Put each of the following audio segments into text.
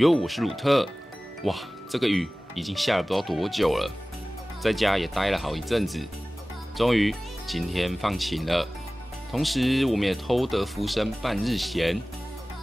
哟，我是鲁特。哇，这个雨已经下了不知道多久了，在家也待了好一阵子，终于今天放晴了。同时，我们也偷得浮生半日闲，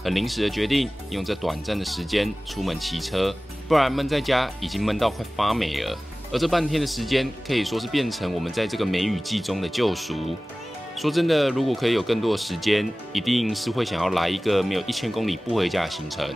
很临时的决定用这短暂的时间出门骑车，不然闷在家已经闷到快发霉了。而这半天的时间可以说是变成我们在这个梅雨季中的救赎。说真的，如果可以有更多的时间，一定是会想要来一个没有一千公里不回家的行程。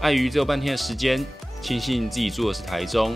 碍于只有半天的时间，庆幸自己住的是台中，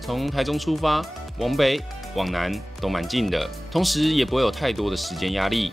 从台中出发，往北、往南都蛮近的，同时也不会有太多的时间压力。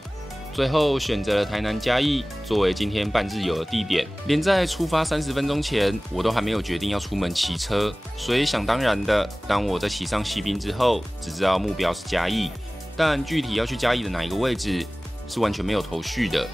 最后选择了台南嘉义作为今天半日游的地点。连在出发三十分钟前，我都还没有决定要出门骑车，所以想当然的，当我在骑上西滨之后，只知道目标是嘉义，但具体要去嘉义的哪一个位置，是完全没有头绪的。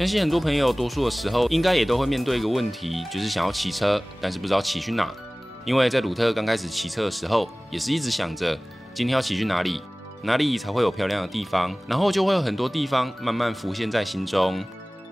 相信很多朋友多数的时候，应该也都会面对一个问题，就是想要骑车，但是不知道骑去哪。因为在鲁特刚开始骑车的时候，也是一直想着今天要骑去哪里。哪里才会有漂亮的地方？然后就会有很多地方慢慢浮现在心中，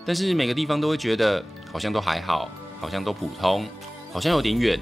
但是每个地方都会觉得好像都还好，好像都普通，好像有点远，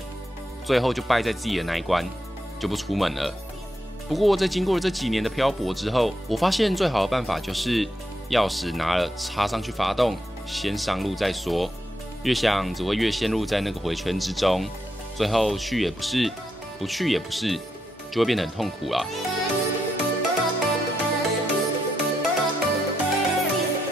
最后就败在自己的那一关，就不出门了。不过在经过了这几年的漂泊之后，我发现最好的办法就是钥匙拿了插上去发动，先上路再说。越想只会越陷入在那个回圈之中，最后去也不是，不去也不是，就会变得很痛苦了。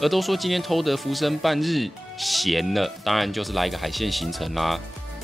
而都说今天偷得浮生半日闲了，当然就是来一个海线行程啦。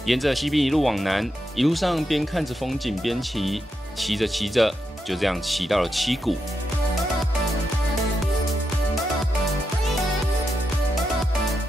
沿着西滨一路往南，一路上边看着风景边骑，骑着骑着就这样骑到了七股。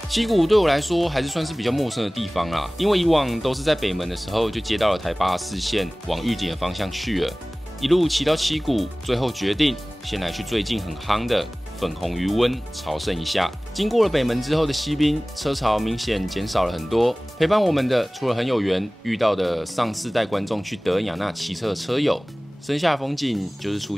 七股对我来说还是算是比较陌生的地方啦，因为以往都是在北门的时候就接到了台八四线往御景的方向去了，一路骑到七股，最后决定先来去最近很夯的。粉红余温朝圣一下，经过了北门之后的西滨，车潮明显减少了很多。陪伴我们的，除了很有缘遇到的上次带观众去德雅纳骑车的车友，剩下风景就是出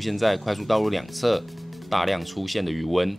现在快速道路两侧大量出现的余温。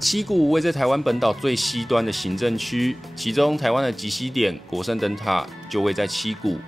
七股位在台湾本岛最西端的行政区，其中台湾的极西点国圣灯塔就位在七股。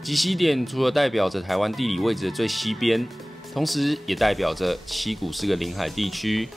极西点除了代表着台湾地理位置的最西边，同时也代表着七股是个临海地区。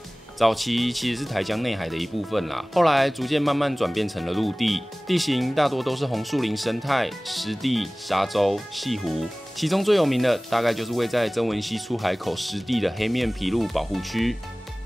早期其实是台江内海的一部分啦，后来逐渐慢慢转变成了陆地，地形大多都是红树林生态、湿地、沙洲、西湖。其中最有名的大概就是位在曾文溪出海口湿地的黑面琵鹭保护区。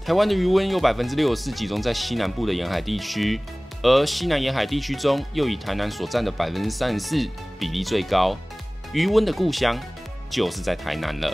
台湾的余温有百分之六十四集中在西南部的沿海地区，而西南沿海地区中又以台南所占的百分之三十四比例最高。余温的故乡就是在台南了。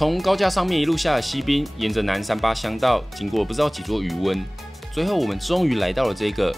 从高架上面一路下了西滨，沿着南三八乡道，经过不知道几座余温，最后我们终于来到了这个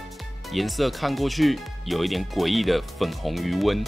颜色看过去有一点诡异的粉红余温。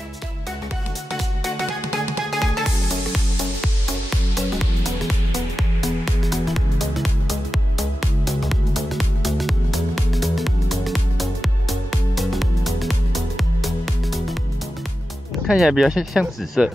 看起来比较像像紫色，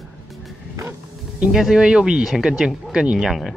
应该是因为又比以前更健更营养了。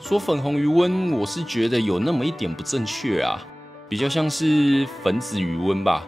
说粉红鱼温，我是觉得有那么一点不正确啊，比较像是粉紫鱼温吧。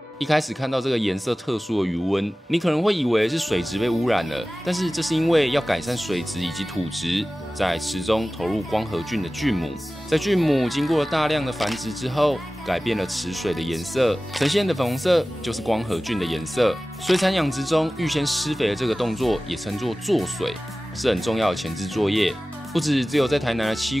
一开始看到这个颜色特殊的余温，你可能会以为是水质被污染了，但是这是因为要改善水质以及土质，在池中投入光合菌的菌母，在菌母经过了大量的繁殖之后，改变了池水的颜色，呈现的粉红色就是光合菌的颜色。水产养殖中预先施肥的这个动作也称作做水，是很重要的前置作业。不止只有在台南的七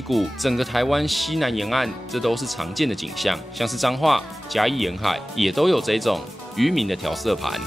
股，整个台湾西南沿岸，这都是常见的景象。像是彰化、嘉义沿海，也都有这种渔民的调色盘。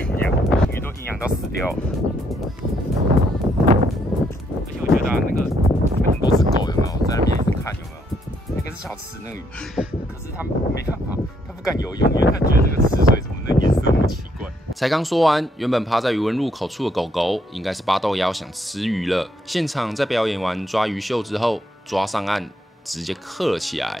才刚说完，原本趴在鱼纹入口处的狗狗，应该是巴豆妖想吃鱼了。现场在表演完抓鱼秀之后，抓上岸，直接刻了起来。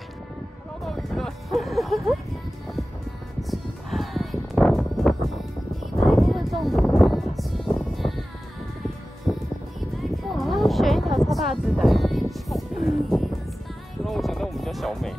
让我想到我们家小美。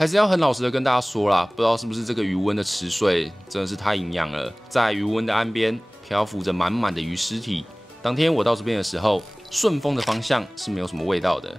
还是要很老实的跟大家说啦，不知道是不是这个余温的池水真的是太营养了，在余温的岸边漂浮着满满的鱼尸体。当天我到这边的时候，顺风的方向是没有什么味道的，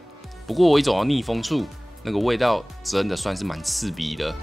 不过我一走到逆风处，那个味道真的算是蛮刺鼻的。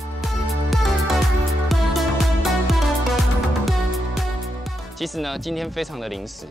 其实呢，今天非常的临时。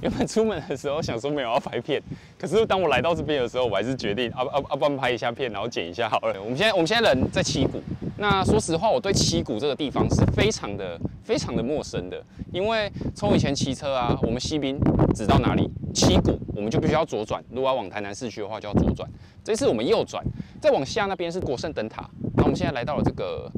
原本出门的时候想说没有要拍片，可是当我来到这边的时候，我还是决定啊啊啊，帮拍一下片，然后剪一下好了。我们现在我们现在人在旗鼓，那说实话，我对七股这个地方是非常的非常的陌生的，因为从以前骑车啊，我们西滨指到哪里七股，我们就必须要左转，如果要往台南市区的话，就要左转。这次我们右转，再往下那边是国盛灯塔。那我们现在来到了这个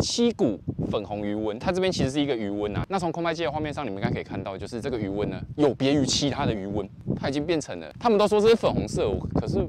七股粉红鱼温，它这边其实是一个余温啊。那从空拍机的画面上，你们应该可以看到，就是这个余温呢，有别于其他的余温，它已经变成了。他们都说这是粉红色，可是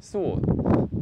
是我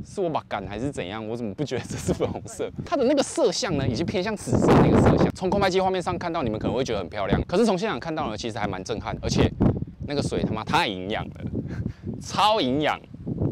是我把杆还是怎样？我怎么不觉得这是粉红色？它的那个色相呢，已经偏向紫色那个色相。从空拍机画面上看到，你们可能会觉得很漂亮，可是从现场看到呢，其实还蛮震撼，而且那个水他妈太营养了，超营养。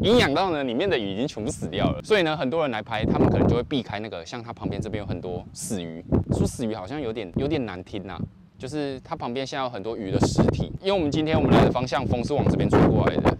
营养到呢，里面的鱼已经全部死掉了，所以呢，很多人来拍，他们可能就会避开那个，像它旁边这边有很多死鱼。说死鱼好像有点有点难听呐，就是它旁边现在有很多鱼的尸体。因为我们今天我们来的方向风是往这边吹过来的，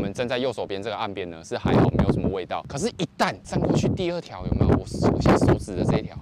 我们站在右手边这个岸边呢是还好，没有什么味道。可是，一旦站过去第二条，有没有？我我现在手指的这一条，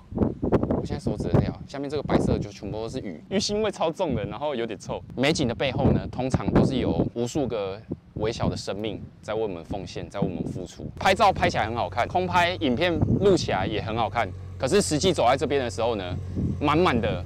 我现在手指的这条，下面这个白色就全部都是鱼，鱼腥味超重的，然后有点臭。美景的背后呢，通常都是有无数个。微小的生命在为我们奉献，在为我们付出。拍照拍起来很好看，空拍影片录起来也很好看。可是实际走在这边的时候呢，满满的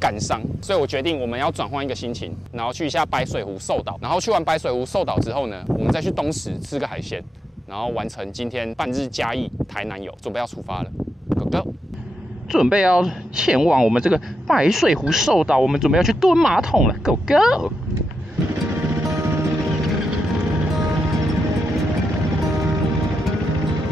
感伤。所以我决定我们要转换一个心情，然后去一下白水湖寿岛。然后去完白水湖寿岛之后呢，我们再去东石吃个海鲜，然后完成今天半日嘉义台南游，准备要出发了。Go go，准备要前往我们这个白水湖寿岛，我们准备要去蹲马桶了。Go go。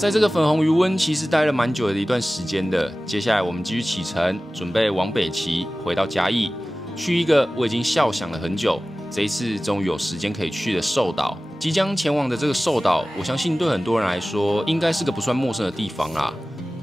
在这个粉红余温其实待了蛮久的一段时间的。接下来我们继续启程，准备往北骑，回到嘉义，去一个我已经笑想了很久，这一次终于有时间可以去的寿岛。即将前往的这个寿岛，我相信对很多人来说，应该是个不算陌生的地方啦。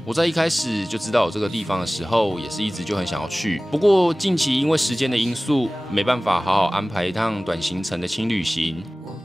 我在一开始就知道有这个地方的时候，也是一直就很想要去。不过近期因为时间的因素，没办法好好安排一趟短行程的轻旅行，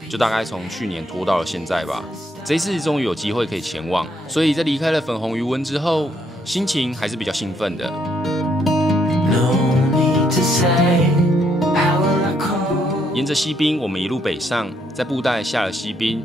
就大概从去年拖到了现在吧。这次终于有机会可以前往，所以在离开了粉红鱼温之后，心情还是比较兴奋的。沿着西滨，我们一路北上，在布袋下了西滨。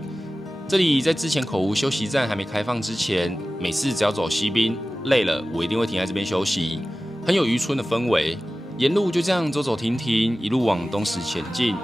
这里在之前口湖休息站还没开放之前，每次只要走西滨，累了我一定会停在这边休息，很有渔村的氛围。沿路就这样走走停停，一路往东石前进。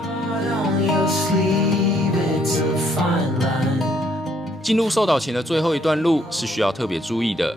进入寿岛前的最后一段路是需要特别注意的，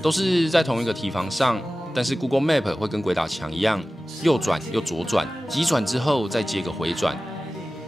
都是在同一个堤防上，但是 Google Map 会跟鬼打墙一样，右转又左转，急转之后再接个回转。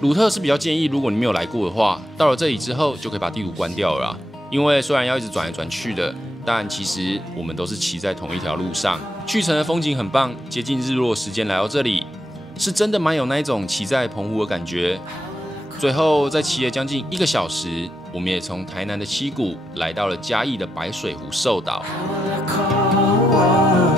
鲁特是比较建议，如果你没有来过的话，到了这里之后就可以把地图关掉了，因为虽然要一直转来转去的，但其实我们都是骑在同一条路上。去程的风景很棒，接近日落时间来到这里，是真的蛮有那一种骑在澎湖的感觉。最后再骑了将近一个小时。我们也从台南的七股来到了嘉义的白水湖寿岛。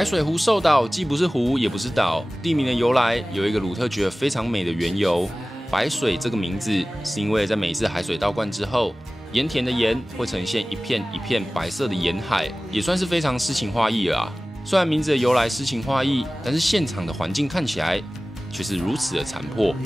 白水湖寿岛既不是湖，也不是岛，地名的由来有一个鲁特觉得非常美的缘由。白水这个名字是因为在每次海水倒灌之后，盐田的盐会呈现一片一片白色的沿海，也算是非常诗情画意了啊。虽然名字的由来诗情画意，但是现场的环境看起来却是如此的残破。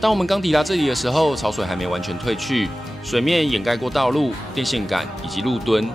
当我们刚抵达这里的时候，潮水还没完全退去，水面掩盖过道路、电线杆以及路墩。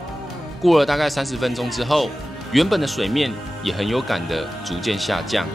过了大概三十分钟之后，原本的水面也很有感的逐渐下降。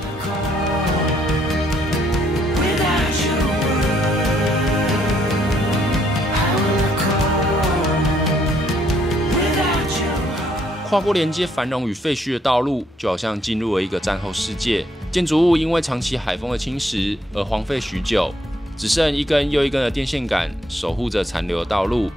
跨过连接繁荣与废墟的道路，就好像进入了一个战后世界。建筑物因为长期海风的侵蚀而荒废许久，只剩一根又一根的电线杆守护着残留的道路。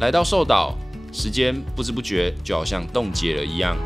来到寿岛，时间不知不觉就好像冻结了一样。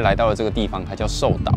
来到了这个地方，它叫寿岛。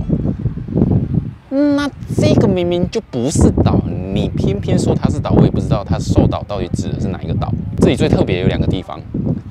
那这个明明就不是岛，你偏偏说它是岛，我也不知道它寿岛到底指的是哪一个岛。这里最特别有两个地方，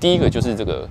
第一个就是这个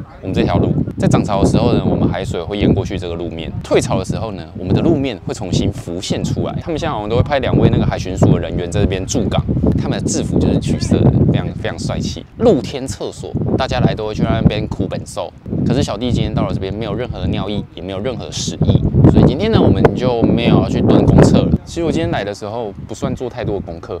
我们这条路，在涨潮的时候呢，我们海水会淹过去这个路面；退潮的时候呢，我们的路面会重新浮现出来。他们现在好像都会派两位那个海巡署的人员在这边驻港，他们的制服就是橘色的，非常非常帅气。露天厕所，大家来都会去那边苦本受。可是小弟今天到了这边，没有任何的尿意，也没有任何屎意，所以今天呢，我们就没有要去蹲公厕了。其实我今天来的时候不算做太多的功课，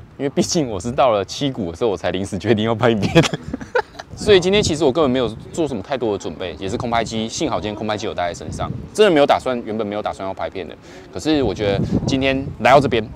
因为毕竟我是到了七股的时候，我才临时决定要拍片的。所以今天其实我根本没有做什么太多的准备，也是空拍机。幸好今天空拍机有带在身上，真的没有打算，原本没有打算要拍片的。可是我觉得今天来到这边。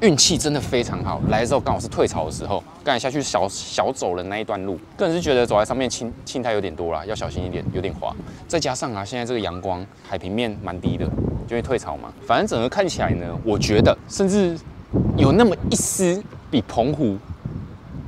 运气真的非常好，来的时候刚好是退潮的时候，刚才下去小小走了那一段路，个人是觉得走在上面青青苔有点多啦，要小心一点，有点滑。再加上啊，现在这个阳光海平面蛮低的，就会退潮嘛。反正整个看起来呢，我觉得甚至有那么一丝比澎湖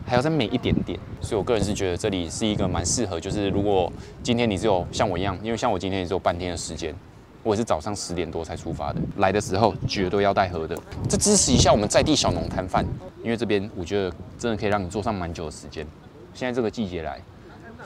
还要再美一点点。所以我个人是觉得这里是一个蛮适合，就是如果今天你只有像我一样，因为像我今天也只有半天的时间。我也是早上十点多才出发的，来的时候绝对要带喝的，这支持一下我们在地小农摊贩，因为这边我觉得真的可以让你坐上蛮久的时间。现在这个季节来。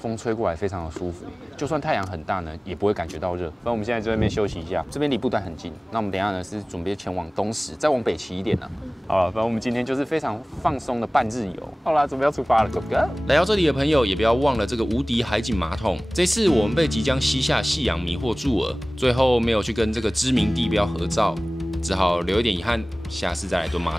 风吹过来非常的舒服，就算太阳很大呢，也不会感觉到热。反正我们现在在这边休息一下，这边离布袋很近。那我们等下呢是准备前往东石，再往北骑一点呢。好了，反正我们今天就是非常放松的半日游。好了，准备要出发了，Go Go！来到这里的朋友也不要忘了这个无敌海景马桶。这次我们被即将西下夕阳迷惑住了，最后没有去跟这个知名地标合照，只好留一点遗憾，下次再来蹲马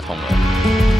桶了。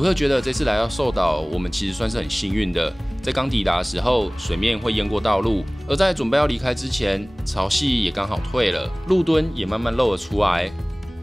鲁克觉得这次来到寿岛，我们其实算是很幸运的。在刚抵达的时候，水面会淹过道路；而在准备要离开之前，潮汐也刚好退了，路墩也慢慢露了出来，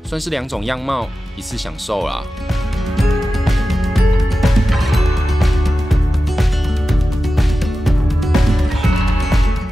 算是两种样貌，一次享受啦。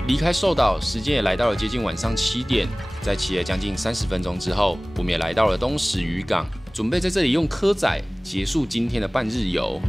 离开寿岛，时间也来到了接近晚上七点。在骑了将近三十分钟之后，我们也来到了东石渔港。准备在这里用科仔结束今天的半日游。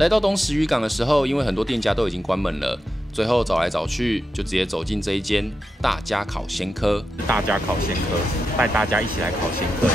来到东石渔港的时候，因为很多店家都已经关门了，最后找来找去，就直接走进这一间大家烤鲜科。大家烤鲜科，带大家一起来烤鲜科。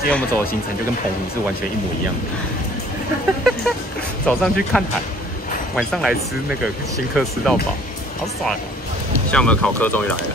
今天我们走的行程就跟澎湖是完全一模一样的。早上去看海，晚上来吃那个鲜科，吃到饱，好爽。像我们的烤科终于来了，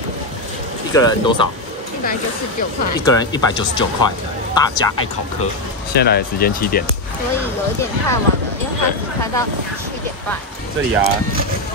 一个人多少？一百九十九块。一个人一百九十九块，大家爱考科。现在来的时间七点，所以有一点太晚了，因为他只开到七点半。这里啊，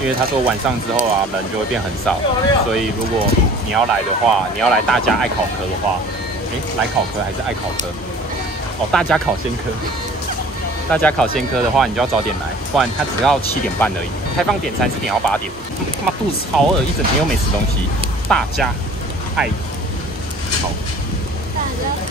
因为他说晚上之后啊人就会变很少，所以如果你要来的话，你要来大家爱考科的话，哎，来考科还是爱考科？哦，大家考先科。大家考先科的话，你就要早点来，不然他只要七点半而已。开放点餐是点到八点。他妈肚子超饿，一整天又没吃东西。大家爱烤，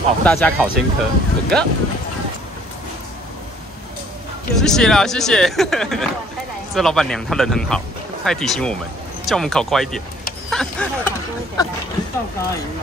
哦，大家烤先科，哥哥，谢谢啦，谢谢。这老板娘她人很好，她还提醒我们，叫我们烤快一点。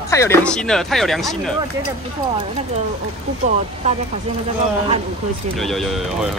太有良心了，太有良心了。如果觉得不错，那个我 Google 大家考试那个我按五颗星。有有有有有会会。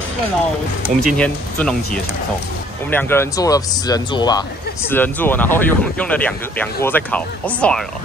我们今天尊龙级的享受，我们两个人做了十人桌吧，十人桌，然后用用了两个两锅在烤，好爽哦！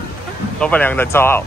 老板娘人超好。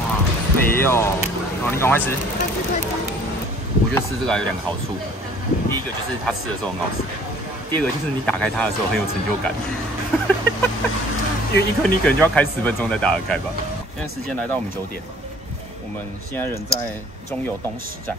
哇，没有，哦，你赶快吃。我觉得吃这个还有两个好处，第一个就是它吃的时候很好吃，第二个就是你打开它的时候很有成就感，因为一颗你可能就要开十分钟才打得开吧。现在时间来到我们九点，我们现在人在中油东石站，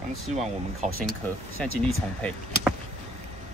刚吃完我们烤鲜科，现在精力充沛，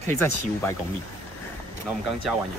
可以再骑五百公里。然后我们刚加完油，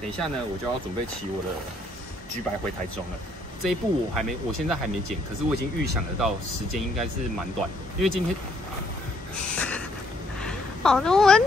等一下呢，我就要准备骑我的橘白回台中了。这一步我还没，我现在还没剪，可是我已经预想得到时间应该是蛮短的，因为今天，好多蚊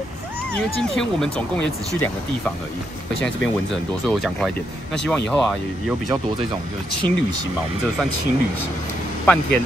因为今天我们总共也只去两个地方而已。现在这边蚊子很多，所以我讲快一点。那希望以后啊，也也有比较多这种就是轻旅行嘛，我们这个算轻旅行，半天，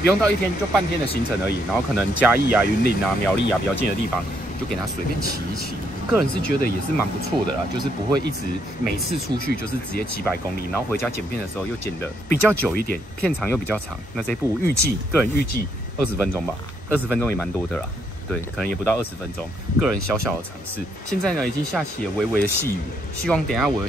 不用到一天，就半天的行程而已。然后可能嘉义啊、云林啊、苗栗啊比较近的地方，就给他随便骑一骑。个人是觉得也是蛮不错的啦，就是不会一直每次出去就是直接几百公里，然后回家剪片的时候又剪的比较久一点，片长又比较长。那这一部预计个人预计二十分钟吧，二十分钟也蛮多的啦。对，可能也不到二十分钟，个人小小的尝试。现在呢，已经下起了微微的细雨，希望等一下我的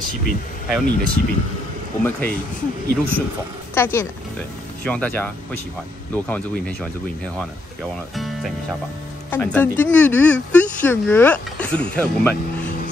西兵还有你的西兵，我们可以一路顺风。再见了。对，希望大家会喜欢。如果看完这部影片喜欢这部影片的话呢，不要忘了在影片下方按赞、订阅、留言、分享啊！我是鲁特，我们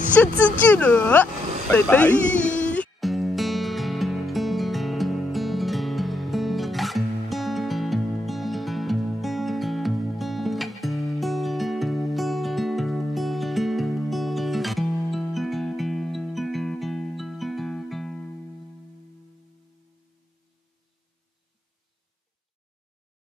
下次见了，拜拜。